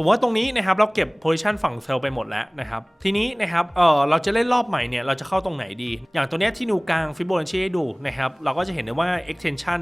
มมติว่าตรงนี้นะครับเราเก็บ position ฝั่งเซลล์ไปหมดแล้วนะครับทีนี้นะครับเออเราจะเล่นรอบใหม่เนี่ยเราจะเข้าตรงไหนดี อย่างตัวเนี้ยที่นิวกลาง Fibonacci ให้ดูนะครับเราก็จะเห็นได้ว่า extension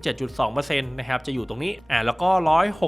127.2%นะครับจะอยู่ตรงนี้อ่าแล้วก็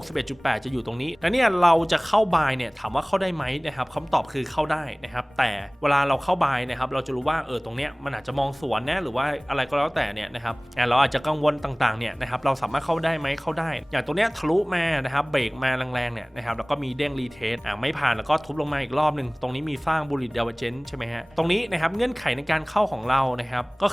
161.8 จะอยู่ตรงนี้แล้วเนี่ยเราจะเข้า buy เนี่ยถามว่าเข้าได้ไหมนะครับคำตอบคือเข้าได้นะครับแต่เวลาเราเข้า buy นะครับเราจะรู้ว่าเออตรงเนี้ยมันอาจจะมองสวนนะหรือว่าอะไรก็แล้วแต่เนี่ยนะครับอ่าเราอาจจะกังวลต่างๆเนี่ยนะครับเราสามารถเข้าได้ไหมเข้าได้ อย่างตัวเนี้ยทะลุมานะครับเบรกมาแรงๆเนี่ยนะครับแล้วก็มีเด้งรีเทสอ่าไม่ผ่านแล้วก็ทุบลงมาอีกรอบหนึ่งตรงนี้มีสร้างบุริตเดเวเจนใช่ไหมฮะตรงนี้นะครับเงื่อนไขในการเข้าของเรานะครับก็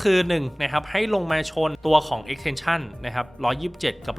คือ1นะครับให้ลงมาชนตัวของ extension นะครับ127 กับ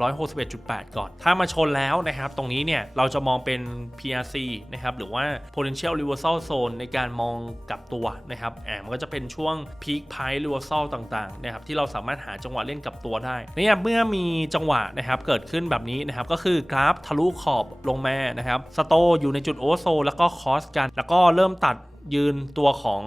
161.8 ก่อน ถ้ามาชนแล้วนะครับตรงนี้เนี่ยเราจะมองเป็น PRC นะครับหรือว่า potential reversal zone ในการมองกลับตัวนะครับอ่ามันก็จะเป็นช่วง peak price reversal ต่างๆนะครับที่เราสามารถหาจังหวะเล่นกลับตัวได้เนี่ยเมื่อมีจังหวะนะครับเกิดขึ้นแบบนี้นะครับก็คือกราฟทะลุขอบลงมานะครับสโตอยู่ในจุดโอโซแล้วก็คอสกัน แล้วก็เริ่มตัดยืนตัวของ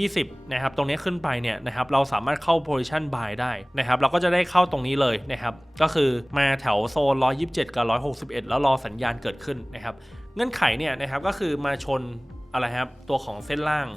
20 นะครับ ตรงนี้ขึ้นไปเนี่ยนะครับ เราสามารถเข้า position buy ได้นะครับ เราก็จะได้เข้าตรงนี้เลยนะครับ ก็คือมาแถวโซน 127 กับ 161 แล้วรอสัญญาณเกิดขึ้นนะครับ เงื่อนไขเนี่ยนะครับก็คือมาชนอะไรครับ ตัวของเส้นล่าง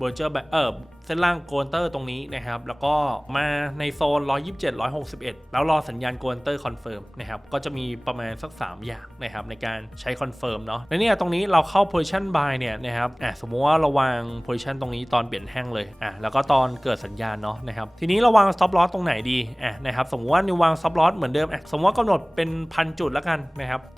เบอร์เจอร์เออเส้นล่างโกนเตอร์ตรงนี้นะครับ แล้วก็มาในโซน 127 161 แล้วรอสัญญาณโกนเตอร์คอนเฟิร์มนะครับ ก็จะมีประมาณสัก 3 อย่างนะครับในการใช้คอนเฟิร์มเนาะแล้วเนี่ยตรงนี้เราเข้า position buy เนี่ยนะครับอะสมมติว่าเราวาง position ตรงนี้ตอนเปลี่ยนแท่งเลยอะแล้วก็ตอนเกิดสัญญาณเนาะนะครับ ทีนี้เราวาง stop loss ตรงไหนดีอะนะครับ สมมติว่านิววาง stop loss เหมือนเดิมอะสมมติว่ากำหนดเป็นพันจุดแล้วกันนะครับ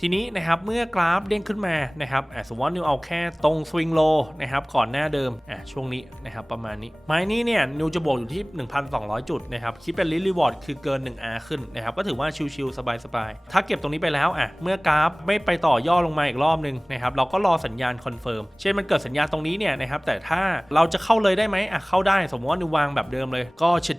ทีนี้นะครับเมื่อกราฟเด้งขึ้นมานะครับอะสมมติว่านิวเอาแค่ตรง swing low นะครับก่อนหน้าเดิมอะช่วงนี้นะครับประมาณนี้ ไม้นี้เนี่ยนิวจะบวกอยู่ที่ 1,200 จุดนะครับคิดเป็น risk reward คือเกิน 1R ขึ้นนะครับก็ถือว่าชิลๆสบายๆถ้าเก็บตรงนี้ไปแล้วอะเมื่อกราฟไม่ไปต่อย่อลงมาอีกรอบนึงนะครับเราก็รอสัญญาณคอนเฟิร์มเช่นมันเกิดสัญญาณตรงนี้เนี่ยนะครับแต่ถ้าเราจะเข้าเลยได้ไหมอะเข้าได้สมมติว่านิววางแบบเดิมเลยก็เฉียด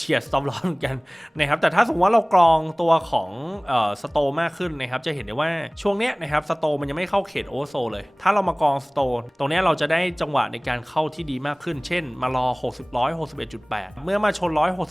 เฉียด stop loss เหมือนกันนะครับแต่ถ้าสมมติว่าเรากรองตัวของเอ่อสโตมากขึ้นนะครับจะเห็นได้ว่าช่วงเนี้ยนะครับสโตมันยังไม่เข้าเขตโอโซเลย ถ้าเรามากรองสโตตรงเนี้ยเราจะได้จังหวะในการเข้าที่ดีมากขึ้นเช่น มารอ 60 161.8 เมื่อมาชน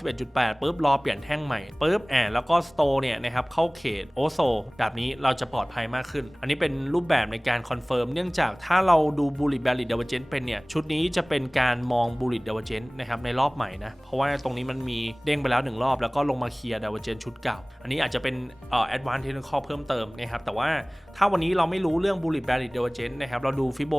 161.8ปุ๊บรอเปลี่ยนแท่งใหม่ปุ๊บแอนแล้วก็สโตเนี่ยนะครับเข้าเขตโอโซแบบนี้เราจะปลอดภัยมากขึ้น อันนี้เป็นรูปแบบในการคอนเฟิร์มเนื่องจากถ้าเราดูบูริ t แบริ d เดเวเจนเป็นเนี่ย ชุดนี้จะเป็นการมองบูริ t เดเวเจนนะครับในรอบใหม่นะ เพราะว่าตรงนี้มันมีเด้งไปแล้วหนึ่งรอบ แล้วก็ลงมาเคลียร์เดเวเจนชุดเก่า อันนี้อาจจะเป็นเอ่อ advanced technical เพิ่มเติมนะครับแต่ว่าถ้าวันนี้เราไม่รู้เรื่องบูริ t แบริ d เดเวเจนนะครับเราดูฟิโบ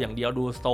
อย่างเดียวดูสโต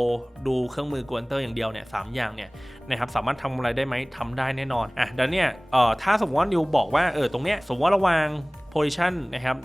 ดูเครื่องมือกวนเตอร์อย่างเดียวเนี่ยสามอย่างเนี่ย นะครับสามารถทำอะไรได้ไหมทำได้แน่นอนอะเดี๋ยวเนี่ยเอ่อถ้าสมมติว่านิวบอกว่าเออตรงเนี้ยสมมติว่าระวาง position นะครับ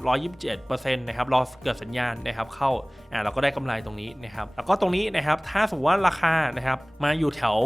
127%นะครับ รอเกิดสัญญาณนะครับเข้า อะเราก็ได้กำไรตรงนี้นะครับ แล้วก็ตรงนี้นะครับ ถ้าสมมติว่าราคานะครับ มาอยู่แถว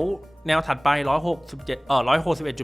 แนวถัดไป 167 เอ่อ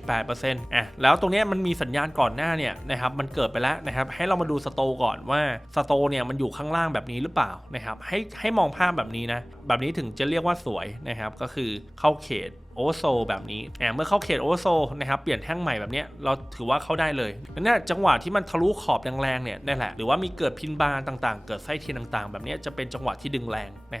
161.8%อะ แล้วตรงเนี้ยมันมีสัญญาณก่อนหน้าเนี่ยนะครับ มันเกิดไปแล้วนะครับ ให้เรามาดูสโตก่อนว่าสโตเนี่ยมันอยู่ข้างล่างแบบนี้หรือเปล่านะครับ ให้ให้มองภาพแบบนี้นะ แบบนี้ถึงจะเรียกว่าสวยนะครับ ก็คือเข้าเขต โอโซแบบนี้แอบเมื่อเข้าเขตโอโซนะครับเปลี่ยนแท่งใหม่แบบนี้เราถือว่าเข้าได้เลยนั่นเนี่ยจังหวะที่มันทะลุขอบแรงๆเนี่ยนั่นแหละหรือว่ามีเกิดพินบาร์ต่างๆ เกิดไส้เทียนต่างๆ แบบนี้จะเป็นจังหวะที่ดึงแรงนะ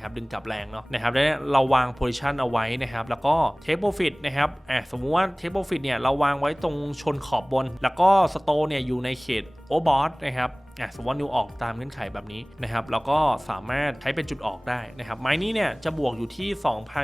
ครับดึงกลับแรงเนาะนะครับแล้วเนี่ยเราวางโพซิชันเอาไว้นะครับแล้วก็เทคโปรฟิตนะครับแอบสมมุติว่าเทคโปรฟิตเนี่ยเราวางไว้ตรงชนขอบบน แล้วก็สโตเนี่ยอยู่ในเขต โอบอสนะครับอะสมมติว่านิวออกตามเงื่อนไขแบบนี้นะครับแล้วก็สามารถใช้เป็นจุดออกได้นะครับไม้นี้เนี่ยจะบวกอยู่ที่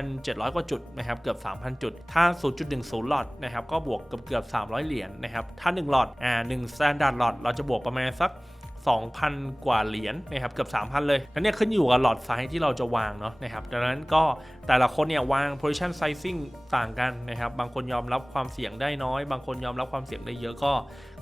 2,700 กว่าจุดนะครับเกือบ 3,000 จุด ถ้า 0.10หลอดนะครับก็บวกเกือบเกือบ 300 เหรียญนะครับถ้า 1 หลอดอ่า1 standard หลอดเราจะบวกประมาณสัก 2,000 กว่าเหรียญนะครับเกือบ3,000 เลยแล้วเนี่ยขึ้นอยู่กับหลอดไซส์ที่เราจะวางเนาะนะครับดังนั้นก็แต่ละคนเนี่ยวาง position sizing ต่างกันนะครับ บางคนยอมรับความเสี่ยงได้น้อย บางคนยอมรับความเสี่ยงได้เยอะก็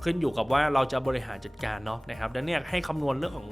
ขึ้นอยู่กับว่าเราจะบริหารจัดการเนาะนะครับดังนั้นเนี่ยให้คำนวณเรื่องของ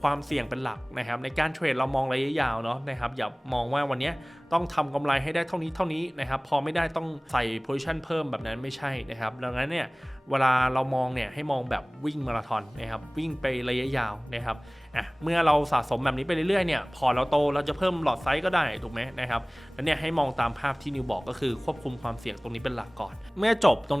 ความเสี่ยงเป็นหลักนะครับในการเทรดเรามองระยะยาวเนาะนะครับอย่ามองว่าวันนี้ ต้องทำกำไรให้ได้เท่านี้เท่านี้นะครับ พอไม่ได้ต้องใส่ position เพิ่มแบบนั้นไม่ใช่นะครับ ดังนั้นเนี่ยเวลาเรามองเนี่ยให้มองแบบวิ่งมาราธอนนะครับ วิ่งไประยะยาวนะครับอะเมื่อเราสะสมแบบนี้ไปเรื่อยๆเนี่ยพอเราโตเราจะเพิ่มหลอดไซส์ก็ได้ถูกไหมนะครับแล้วเนี่ยให้มองตามภาพที่นิวบอกก็คือควบคุมความเสี่ยงตรงนี้เป็นหลักก่อน เมื่อจบตรง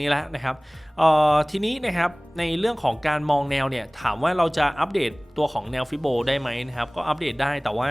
นี้แล้วนะครับเอ่อทีนี้นะครับในเรื่องของการมองแนวเนี่ยถามว่าเราจะอัปเดตตัวของแนวฟิโบได้ไหมนะครับก็อัปเดตได้แต่ว่า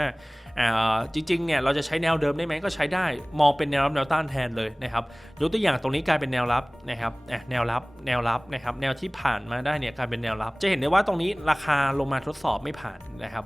จริงๆเนี่ยเราจะใช้แนวเดิมได้ไหมก็ใช้ได้มองเป็นแนวรับแนวต้านแทนเลยนะครับยกตัวอย่างตรงนี้กลายเป็นแนวรับนะครับแนวรับแนวรับนะครับแนวที่ผ่านมาได้เนี่ยกลายเป็นแนวรับ จะเห็นได้ว่าตรงนี้ราคาลงมาทดสอบไม่ผ่านนะครับ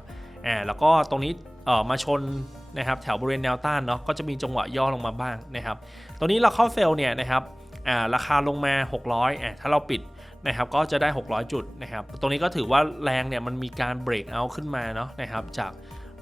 แล้วก็ตรงนี้มาชนนะครับแถวบริเวณแนวต้านเนาะก็จะมีจังหวะย่อลงมาบ้างนะครับตรงนี้เราเข้าเซลล์เนี่ยนะครับราคาลงมา 600อ่าถ้าเราปิดนะครับก็จะได้ 600 จุดนะครับตรงนี้ก็ถือว่าแรงเนี่ยมันมีการเบรกเอาขึ้นมาเนาะนะครับจาก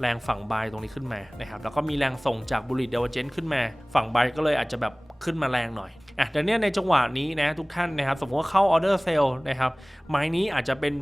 แรงฝั่งบายตรงนี้ขึ้นมานะครับแล้วก็มีแรงส่งจากบุริเดวเจนขึ้นมา ฝั่งบายก็เลยอาจจะแบบขึ้นมาแรงหน่อย อะแต่เนี่ยในจังหวะนี้นะทุกท่านนะครับ สมมติว่าเข้าออเดอร์เซลล์นะครับไม้นี้อาจจะเป็น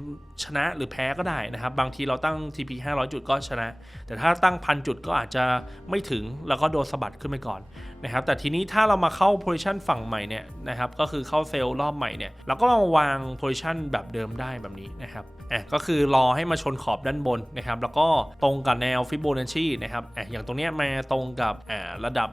ชนะหรือแพ้ก็ได้นะครับ บางทีเราตั้ง TP 500 จุดก็ชนะ แต่ถ้าตั้งพันจุดก็อาจจะไม่ถึงแล้วก็โดนสะบัดขึ้นไปก่อนนะครับแต่ทีนี้ถ้าเรามาเข้า position ฝั่งใหม่เนี่ยนะครับก็คือเข้าเซลล์รอบใหม่เนี่ยเราก็มาวาง position แบบเดิมได้แบบนี้นะครับอะก็คือรอให้มาชนขอบด้านบนนะครับแล้วก็ตรงกับแนวฟิโบนัชชีนะครับอะอย่างตรงเนี้ยมาตรงกับอ่าระดับ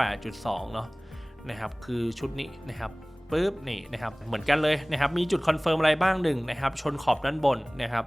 38.2 เนาะ นะครับคือชุดนี้นะครับปุ๊บนี่นะครับเหมือนกันเลยนะครับมีจุดคอนเฟิร์มอะไรบ้างหนึ่งนะครับชนขอบด้านบนนะครับ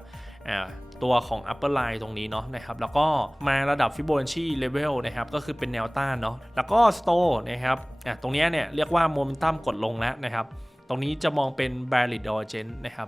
ตัวของ upper line ตรงนี้เนาะนะครับแล้วก็มาระดับ Fibonacci level นะครับก็คือเป็นแนวต้านเนาะแล้วก็ store นะครับตรงนี้เนี่ยเรียกว่า momentum กดลงแล้วนะครับตรงนี้จะมองเป็น bearish divergence นะครับ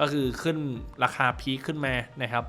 ก็คือขึ้นราคาพีคขึ้นมานะครับ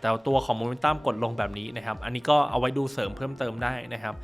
แต่ตัวของโมเมนตัมกดลงแบบนี้นะครับ อันนี้ก็เอาไว้ดูเสริมเพิ่มเติมได้นะครับ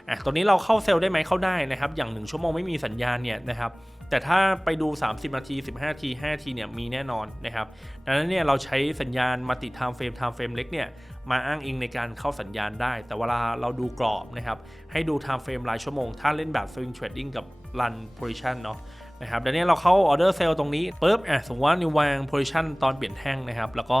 ตัวนี้เราเข้าเซลล์ได้ไหมเข้าได้นะครับ อย่าง 1 ชั่วโมงไม่มีสัญญาณเนี่ยนะครับแต่ถ้าไปดู 30 นาที 15 นาที 5 นาทีเนี่ยมีแน่นอนนะครับ ดังนั้นเนี่ยเราใช้สัญญาณมาติด time frame time frame เล็กเนี่ยมาอ้างอิงในการเข้าสัญญาณได้ แต่เวลาเราดูกรอบนะครับ ให้ดู time frame รายชั่วโมง ถ้าเล่นแบบ swing trading กับ run position เนาะนะครับดี๋ยวนี้เราเข้าออเดอร์เซลล์ตรงนี้ปุ๊บอะสมมติว่านิววางโพซิชันตอนเปลี่ยนแท่งนะครับ แล้วก็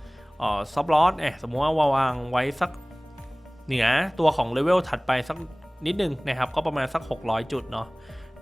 เออซับลอสเอะสมมติว่าวางไว้สักเหนือตัวของเลเวลถัดไปสักนิดนึงนะครับ ก็ประมาณสัก 600 จุดเนาะ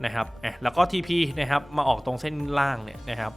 นะครับเอะแล้วก็ TP นะครับมาออกตรงเส้นล่างเนี่ยนะครับ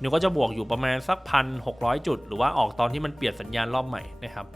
นิวก็จะบวกอยู่ประมาณสักพันหกจุด หรือว่าออกตอนที่มันเปลี่ยนสัญญาณรอบใหม่นะครับ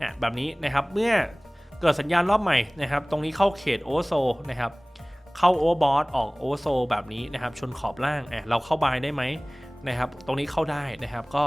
อะแบบนี้นะครับเมื่อเกิดสัญญาณรอบใหม่นะครับ ตรงนี้เข้าเขตโอเวอร์โซนะครับเข้าโอเวอร์บอทออกโอเวอร์โซแบบนี้นะครับ ชนขอบล่างอะเราเข้าบายได้ไหมนะครับ ตรงนี้เข้าได้นะครับ ก็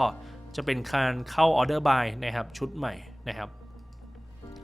จะเป็นการเข้าออเดอร์บายนะครับชุดใหม่นะครับ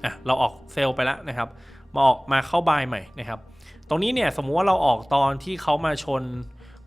อะเราออกเซลล์ไปแล้วนะครับ มาออกมาเข้าบายใหม่นะครับ ตรงนี้เนี่ยสมมุติว่าเราออกตอนที่เขามาชน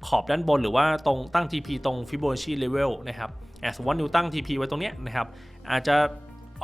ขอบด้านบนหรือว่าตรงตั้ง TP ตรง Fibonacci level นะครับอะสมมติว่านิวตั้ง TP ไว้ตรงเนี้ยนะครับอาจจะ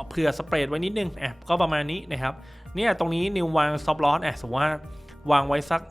เผื่อสเปรดไว้นิดนึงอะก็ประมาณนี้นะครับเนี่ยตรงนี้นิววาง stop loss อะสมมติว่าวางไว้สัก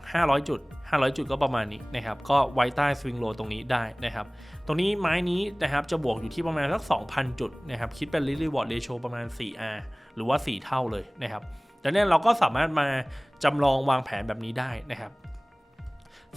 500 จุด 500 จุดก็ประมาณนี้นะครับ ก็ไว้ใต้สวิงโลตรงนี้ได้นะครับ ตรงนี้ไม้นี้นะครับจะบวกอยู่ที่ประมาณสัก 2,000 จุดนะครับคิดเป็น reward ratio ประมาณ 4R หรือว่า 4 เท่าเลยนะครับดังนั้นเราก็สามารถมาจำลองวางแผนแบบนี้ได้นะครับ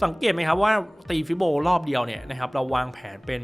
สังเกตไหมครับว่าตีฟิโบรอบเดียวเนี่ยนะครับเราวางแผนเป็น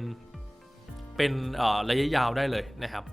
เป็นระยะยาวได้เลยนะครับ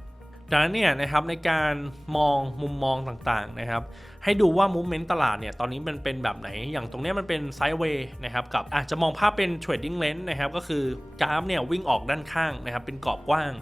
ดังนั้นเนี่ยนะครับในการมองมุมมองต่างๆนะครับให้ดูว่ามูฟเมนต์ตลาดเนี่ยตอนนี้มันเป็นแบบไหน อย่างตรงนี้มันเป็นไซด์เวย์นะครับกับอาจจะมองภาพเป็นเทรดดิ้งเลนส์นะครับก็คือกราฟเนี่ยวิ่งออกด้านข้างนะครับเป็นกรอบกว้าง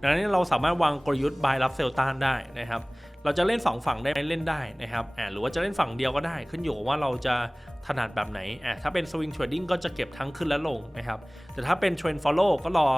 ดังนั้นเราสามารถวางกลยุทธ์ buy รับเซลต้านได้นะครับ เราจะเล่น 2 ฝั่งได้ไหมเล่นได้นะครับอ่าหรือว่าจะเล่นฝั่งเดียวก็ได้ ขึ้นอยู่กับว่าเราจะถนัดแบบไหนอ่าถ้าเป็น swing trading ก็จะเก็บทั้งขึ้นและลงนะครับ แต่ถ้าเป็น trend follow ก็รอ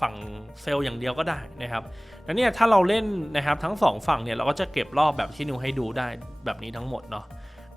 ฝั่งเซลล์อย่างเดียวก็ได้นะครับแล้วเนี่ยถ้าเราเล่นนะครับทั้ง 2 ฝั่งเนี่ยเราก็จะเก็บรอบแบบที่นิวให้ดูได้แบบนี้ทั้งหมดเนาะ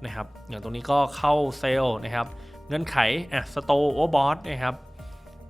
นะครับอย่างตรงนี้ก็เข้าเซลล์นะครับเงื่อนไขอะสโตโอบอสนะครับ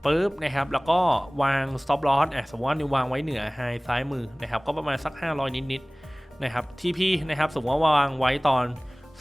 ปุ๊บนะครับแล้วก็วาง stop loss อะสมมติว่านิววางไว้เหนือไฮซ้ายมือนะครับก็ประมาณสัก 500 นิดๆนะครับ TP นะครับสมมติว่าวางไว้ตอน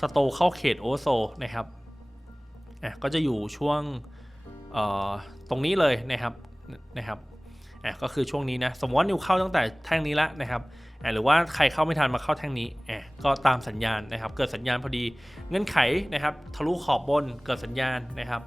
สโตเข้าเขตโอโซนะครับอะก็จะอยู่ช่วงเอ่อตรงนี้เลยนะครับนะครับอะก็คือช่วงนี้นะสมมติว่านิวเข้าตั้งแต่แท่งนี้แล้วนะครับอะหรือว่าใครเข้าไม่ทันมาเข้าแท่งนี้อะก็ตามสัญญาณนะครับ เกิดสัญญาณพอดีเงื่อนไขนะครับ ทะลุขอบบนเกิดสัญญาณนะครับ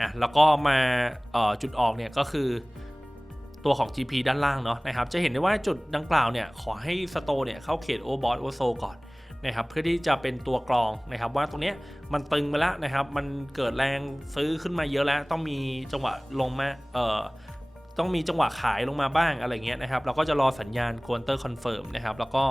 อะแล้วก็มาจุดออกเนี่ยก็คือตัวของ GP ด้านล่างเนาะนะครับ จะเห็นได้ว่าจุดดังกล่าวเนี่ยขอให้สโตเนี่ยเข้าเขตโอบอสโอโซก่อนนะครับเพื่อที่จะเป็นตัวกรองนะครับว่าตรงนี้มันตึงไปแล้วนะครับ มันเกิดแรงซื้อขึ้นมาเยอะแล้ว ต้องมีจังหวะลงมาเอ่อต้องมีจังหวะขายลงมาบ้างอะไรเงี้ยนะครับเราก็จะรอสัญญาณ quarter confirm นะครับแล้วก็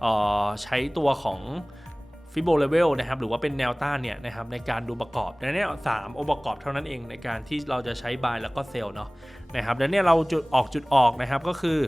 เอ่อใช้ตัวของ ฟิโบเลเวลนะครับหรือว่าเป็นแนวต้านเนี่ยนะครับในการดูประกอบดังนั้นสามองค์ประกอบเท่านั้นเองในการที่เราจะใช้บายแล้วก็เซลล์เนาะนะครับดังนั้นเราจุดออกจุดออกนะครับก็คือ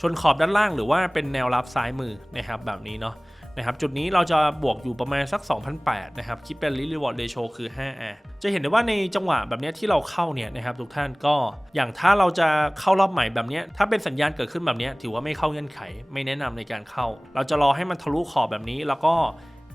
ชนขอบด้านล่างหรือว่าเป็นแนวรับซ้ายมือนะครับแบบนี้เนาะ นะครับจุดนี้เราจะบวกอยู่ประมาณสัก 2,008นะครับคิดเป็น risk reward ratio คือ 5R จะเห็นได้ว่าในจังหวะแบบนี้ที่เราเข้าเนี่ยนะครับทุกท่านก็อย่างถ้าเราจะเข้ารอบใหม่แบบนี้ถ้าเป็นสัญญาณเกิดขึ้นแบบนี้ถือว่าไม่เข้าเงื่อนไข ไม่แนะนำในการเข้า เราจะรอให้มันทะลุขอบแบบนี้แล้วก็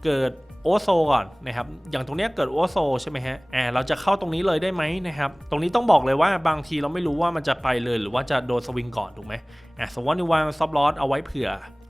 เกิดโอเวอร์โซก่อนนะครับ อย่างตรงเนี้ยเกิดโอเวอร์โซใช่ไหมฮะแอ่าเราจะเข้าตรงนี้เลยได้ไหมนะครับ ตรงนี้ต้องบอกเลยว่าบางทีเราไม่รู้ว่ามันจะไปเลยหรือว่าจะโดนสวิงก่อนถูกไหมแอะสมมติว่านิววางซับลอสเอาไว้เผื่อ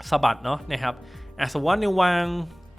สะบัดเนาะนะครับ อะสมมติว่านิววาง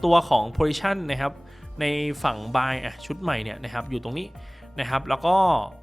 ตัวของ position นะครับในฝั่ง buy อะชุดใหม่เนี่ยนะครับอยู่ตรงนี้นะครับแล้วก็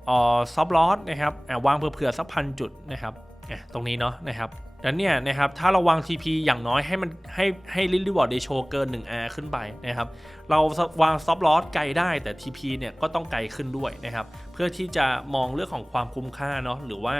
เอ่อซับลอสนะครับอะวางเผื่อๆสักพันจุดนะครับอะตรงนี้เนาะนะครับดังนั้นเนี่ยนะครับถ้าเราวาง TP อย่างน้อยให้มันให้ให้ลิลิวอร์ดเดโชเกิน 1R ขึ้นไปนะครับเราวางซับลอสไกลได้แต่ TP เนี่ยก็ต้องไกลขึ้นด้วยนะครับเพื่อที่จะมองเรื่องของความคุ้มค่าเนาะหรือว่า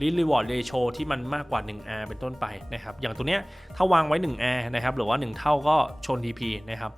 ลิลิวอร์ดเดโชที่มันมากกว่า 1R เป็นต้นไปนะครับอย่างตัวเนี้ยถ้าวางไว้ 1R นะครับหรือว่า 1 เท่าก็ชน TP นะครับ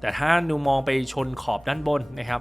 แต่ถ้านิวมองไปชนขอบด้านบนนะครับ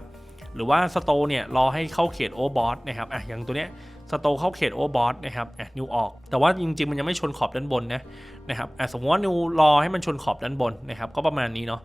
หรือว่าสโตเนี่ยรอให้เข้าเขตโอบอสนะครับอะอย่างตัวเนี้ยสโตเข้าเขตโอบอสนะครับอะนิวออก แต่ว่าจริงๆ มันยังไม่ชนขอบด้านบนนะนะครับอะสมมติว่านิวรอให้มันชนขอบด้านบนนะครับก็ประมาณนี้เนาะ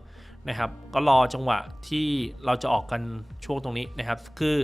นะครับ ก็รอจังหวะที่เราจะออกกันช่วงตรงนี้นะครับ คือ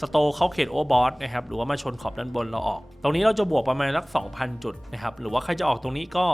สโตเข้าเขตโอเวอร์บอสนะครับ หรือว่ามาชนขอบด้านบนเราออก ตรงนี้เราจะบวกประมาณสัก2,000 จุดนะครับ หรือว่าใครจะออกตรงนี้ก็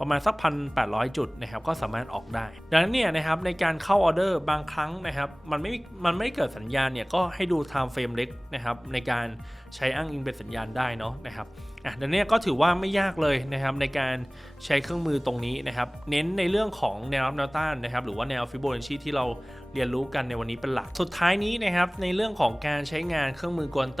ประมาณสักพันแจุดนะครับก็สามารถออกได้ ดังนั้นเนี่ยนะครับในการเข้าออเดอร์บางครั้งนะครับมันไม่มันไม่เกิดสัญญาณเนี่ยก็ให้ดู time frame เล็กนะครับในการใช้อ้างอิงเป็นสัญญาณได้เนาะนะครับอะดังนี้ก็ถือว่าไม่ยากเลยนะครับในการใช้เครื่องมือตรงนี้นะครับเน้นในเรื่องของแนวรับแนวต้านนะครับหรือว่าแนวฟิโบนัชชีที่เรา เรียนรู้กันในวันนี้เป็นหลัก สุดท้ายนี้นะครับในเรื่องของการใช้งานเครื่องมือกวนเต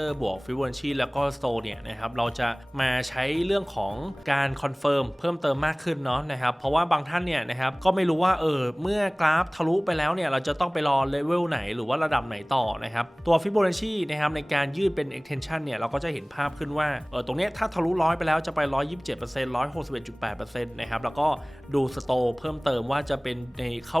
อร์บวกฟิโบนัชชีแล้วก็สโตเนี่ยนะครับเราจะมาใช้เรื่องของการคอนเฟิร์มเพิ่มเติมมากขึ้นเนาะนะครับเพราะว่าบางท่านเนี่ยนะครับก็ไม่รู้ว่าเออเมื่อกราฟทะลุไปแล้วเนี่ยเราจะต้องไปรอเลเวลไหนหรือว่าระดับไหนต่อนะครับตัวฟิโบนัชชีนะครับในการยืดเป็น extension เนี่ยเราก็จะเห็นภาพขึ้นว่าเออตรงเนี้ยถ้าทะลุร้อยไปแล้วจะไป 127% 161.8%นะครับแล้วก็ดูสโตเพิ่มเติมว่าจะเป็นในเข้า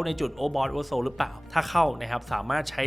ในจุดโอบอสโอโซหรือเปล่าถ้าเข้านะครับสามารถใช้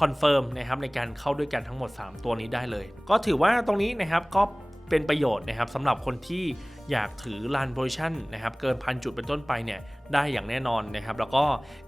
คอนเฟิร์มนะครับในการเข้าด้วยกันทั้งหมด 3 ตัวนี้ได้เลย ก็ถือว่าตรงนี้นะครับก็ เป็นประโยชน์นะครับสำหรับคนที่อยากถือลันโพซิชันนะครับเกินพันจุดเป็นต้นไปเนี่ยได้อย่างแน่นอนนะครับแล้วก็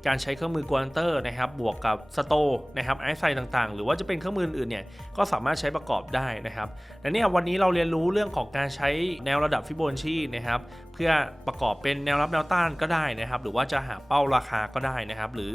การใช้เครื่องมือกวนเตอร์นะครับบวกกับสโตนะครับไอซ์ไซต่างๆ หรือว่าจะเป็นเครื่องมืออื่นเนี่ยก็สามารถใช้ประกอบได้นะครับและเนี่ยวันนี้เราเรียนรู้เรื่องของการใช้แนวระดับฟิโบนัชชีนะครับเพื่อประกอบเป็นแนวรับแนวต้านก็ได้นะครับหรือว่าจะหาเป้าราคาก็ได้นะครับหรือ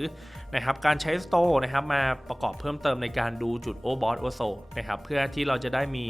นะครับการใช้สโตนะครับมาประกอบเพิ่มเติมในการดูจุดโอบอสโอโซนะครับเพื่อที่เราจะได้มี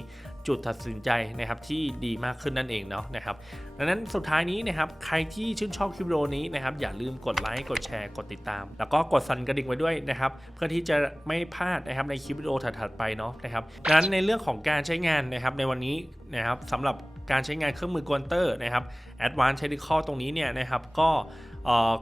จุดตัดสินใจนะครับที่ดีมากขึ้นนั่นเองเนาะนะครับดังนั้นสุดท้ายนี้นะครับใครที่ชื่นชอบคลิปวิดีโอนี้นะครับอย่าลืมกดไลค์กดแชร์กดติดตาม แล้วก็กดสั่นกระดิ่งไว้ด้วยนะครับเพื่อที่จะไม่พลาดนะครับในคลิปวิดีโอถัดๆไปเนาะนะครับดังนั้นในเรื่องของการใช้งานนะครับในวันนี้นะครับสำหรับ การใช้งานเครื่องมือกวนเตอร์นะครับ Advanced Technical ตรงนี้เนี่ยนะครับก็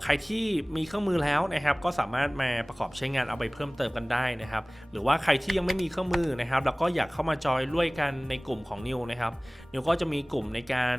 ใครที่มีเครื่องมือแล้วนะครับ ก็สามารถมาประกอบใช้งานเอาไปเพิ่มเติมกันได้นะครับ หรือว่าใครที่ยังไม่มีเครื่องมือนะครับแล้วก็อยากเข้ามาจอยร่วยกันในกลุ่มของนิวนะครับนิวก็จะมีกลุ่มในการ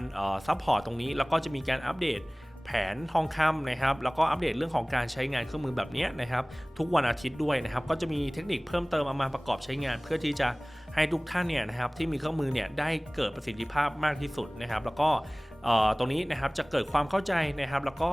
ซัพพอร์ตตรงนี้ แล้วก็จะมีการอัปเดต แผนทองคำนะครับแล้วก็อัปเดตเรื่องของการใช้งานเครื่องมือแบบนี้นะครับทุกวันอาทิตย์ด้วยนะครับก็จะมีเทคนิคเพิ่มเติมเอามาประกอบใช้งาน เพื่อที่จะให้ทุกท่านเนี่ยนะครับที่มีเครื่องมือเนี่ยได้เกิดประสิทธิภาพมากที่สุดนะครับแล้วก็ ตรงนี้นะครับจะเกิดความเข้าใจนะครับแล้วก็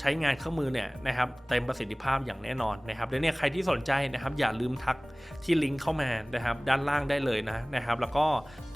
ใช้งานเครื่องมือเนี่ยนะครับเต็มประสิทธิภาพอย่างแน่นอนนะครับแล้วเนี่ยใครที่สนใจนะครับอย่าลืมทักที่ลิงก์เข้ามานะครับด้านล่างได้เลยนะนะครับแล้วก็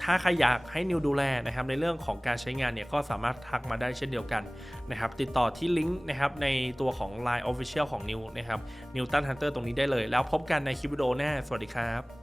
ถ้าใครอยากให้นิวดูแลนะครับในเรื่องของการใช้งานเนี่ยก็สามารถทักมาได้เช่นเดียวกันนะครับติดต่อที่ลิงก์นะครับในตัวของ Line Official ของนิวนะครับนิวตันฮันเตอร์ตรงนี้ได้เลย แล้วพบกันในคลิปวิดีโอหน้าสวัสดีครับ